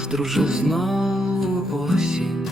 нас, друже, знову осінь,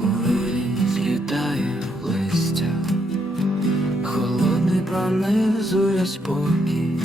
Вирій злітає листя, холодний пронизує спокій,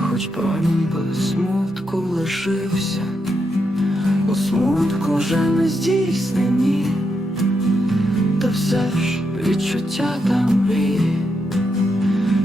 хоч промінь без смутку лишився, у смутку вже не здійснені, та все ж відчуття там мрії,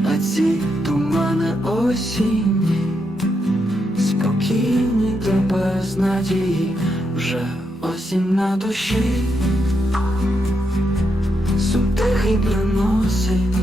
а ці тумани осінні вже осінь на душі, сутихий приносить,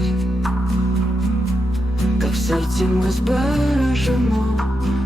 та в серці ми збережемо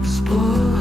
спогади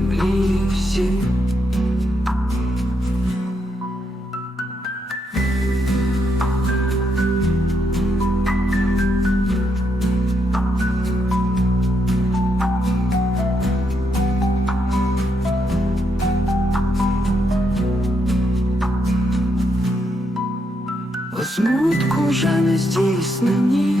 смутку вже не здійснені,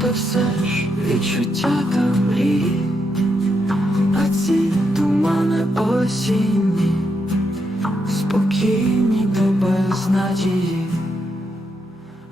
та все ж відчуття та мрії, а ці тумани осінні, спокійні та без надії,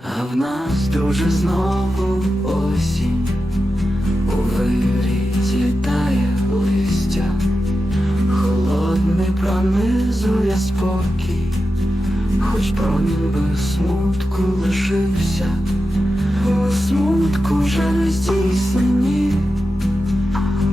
а в нас дуже знову осінь, у вирі злітає листя, холодний пронизує спокій. Хоч промінь без смутку лишився, у смутку вже не здійснені,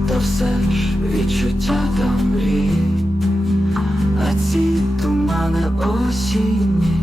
та все ж відчуття та мрії, а ці тумани осінні,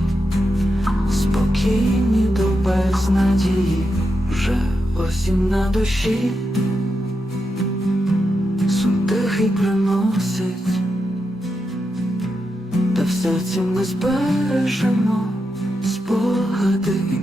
спокійні до безнадії, вже осінь на душі, Та не збережемо спогади.